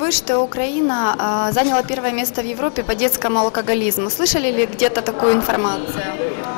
вы, что Украина а, заняла первое место в Европе по детскому алкоголизму? Слышали ли где-то такую информацию?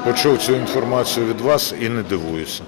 Почув цю інформацію від вас і не дивуюся.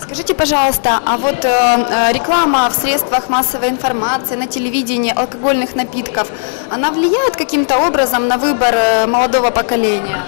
Скажите, пожалуйста, а вот э, э, реклама в средствах массовой информации, на телевидении алкогольных напитков, она влияет каким-то образом на выбор э, молодого поколения?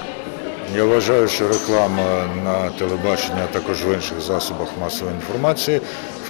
Я вважаю, що реклама на телебаченні, а також в інших засобах масової інформації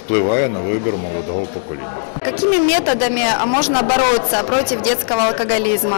впливає на вибір молодого покоління. Якими методами можна боротися проти дитячого алкоголізму?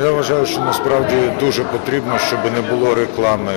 Я вважаю, що насправді дуже потрібно, щоб не було реклами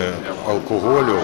алкоголю,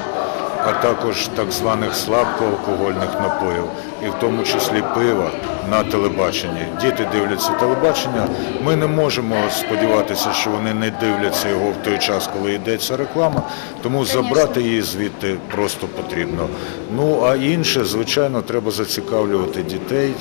а також так званих слабкоалкогольних напоїв, і в тому числі пива на телебаченні. Діти дивляться телебачення. Ми не можемо сподіватися, що вони не дивляться його в той час, коли йдеться реклама, тому забрати її звідти просто потрібно. Ну а інше, звичайно, треба зацікавлювати дітей,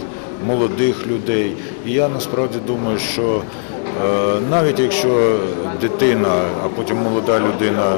молодих людей. І я насправді думаю, що Навіть якщо дитина, а потім молода людина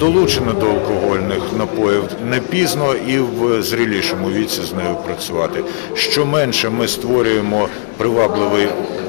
долучена до алкогольних напоїв, не пізно і в зрілішому віці з нею працювати. Що менше ми створюємо привабливий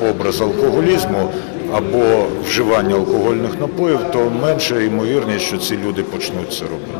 образ алкоголізму або вживання алкогольних напоїв, то менше ймовірність, що ці люди почнуть це робити.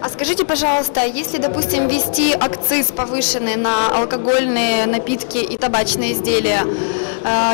А скажите, пожалуйста, если, допустим, ввести акциз повышенный на алкогольные напитки и табачные изделия, э,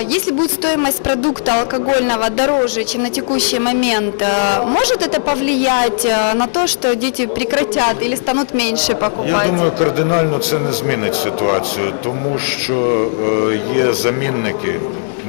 если будет стоимость продукта алкогольного дороже, чем на текущий момент, э, может это повлиять э, на то, что дети прекратят или станут меньше покупать? Я думаю, кардинально це не змінить ситуацію, тому що е, є замінники.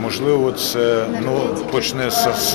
Можливо, це ну, почне з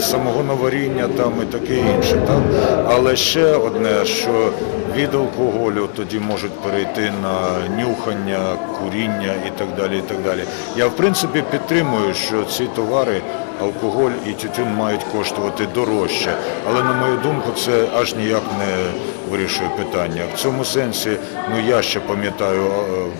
самого наваріння там і таке інше. Так? Але ще одне, що від алкоголю тоді можуть перейти на нюхання, куріння і так далі. І так далі. Я в принципі підтримую, що ці товари, алкоголь і тютюн мають коштувати дорожче. Але на мою думку, це аж ніяк не вирішує питання. В цьому сенсі, ну я ще пам'ятаю е,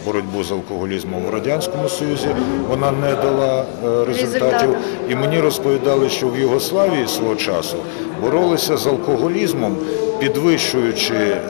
боротьбу з алкоголізмом в Радянському Союзі, вона не дала е, результатів. І мені розповідали, що в Югославії свого часу боролися з алкоголізмом, підвищуючи е,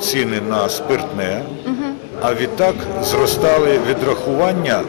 ціни на спиртне, а відтак зростали відрахування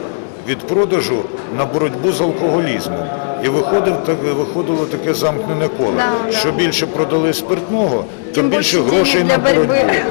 від продажу на боротьбу з алкоголізмом. І виходив так, виходило таке замкнене коло. Да, да. Що більше продали спиртного, то Тим більше більше грошей денег на для боротьбу. боротьби.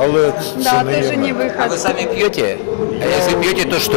Але це Да, не тоже є не мене. А вы выход. сами пьете? А если пьете, то что?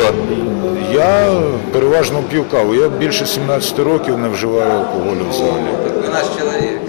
Я переважно п'ю каву. Я більше 17 років не вживаю алкоголю взагалі. Вы наш человек.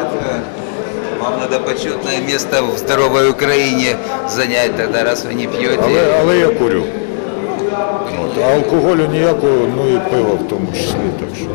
Это Вам надо почетное место в здоровой Украине занять тогда, раз вы не пьете. Але, але я курю. От. А алкоголю ніякого, ну і пива в тому числі. Так що.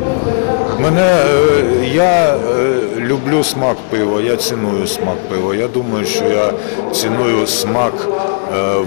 Мене, е, я е, люблю смак пива, я ціную смак пива. Я думаю, що я ціную смак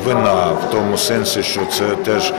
вина в тому сенсі, що це теж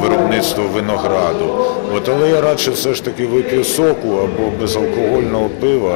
виробництво винограду. От, але я радше все ж таки вип'ю соку або безалкогольного пива,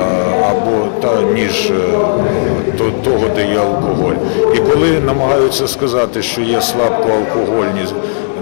е, або та, ніж е, то- того, де є алкоголь. І коли намагаються сказати, що є слабкоалкогольні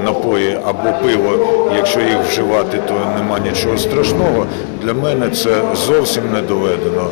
напої або пиво, якщо їх вживати, то нема нічого страшного. Для мене це зовсім не доведено.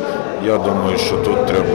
Я думаю, що тут треба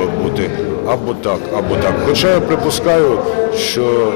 або так, або так. Хоча я припускаю, що е,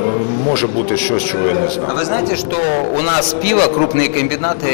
може бути щось, чого я не А знаю. вы знаете, что у нас пиво крупные комбинаты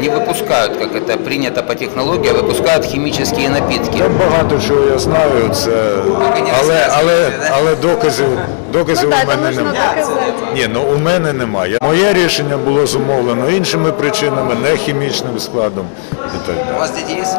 не выпускают, как это принято по технологии, а выпускают химические напитки. Та багато чого я знаю, це не але, але, розказуйте, да? але доказів, доказів Ну, у да, это мене можно немає. доказать. Ні, ну у мене немає. Моє рішення було зумовлено іншими причинами, не хімічним складом і так У далі. вас дети есть?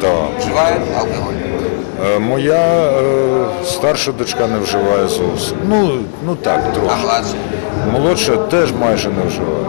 Так. Вживают алкоголь? Е, Моя е, старша дочка не вживає зовсім. Ну, ну так, А трошки. младший? Молодша теж майже не вживає.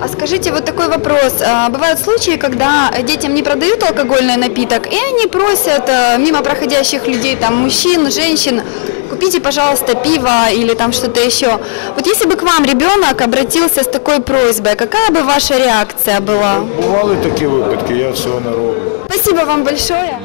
А скажите вот такой вопрос. А, Бывают случаи, когда детям не продают алкогольный напиток, и они просят э, мимо проходящих людей, там, мужчин, женщин, купите, пожалуйста, пиво или там что-то еще. Вот если бы к вам ребенок обратился с такой просьбой, какая бы ваша реакция была? Бували такі випадки, я всього не роблю. Спасибо вам большое.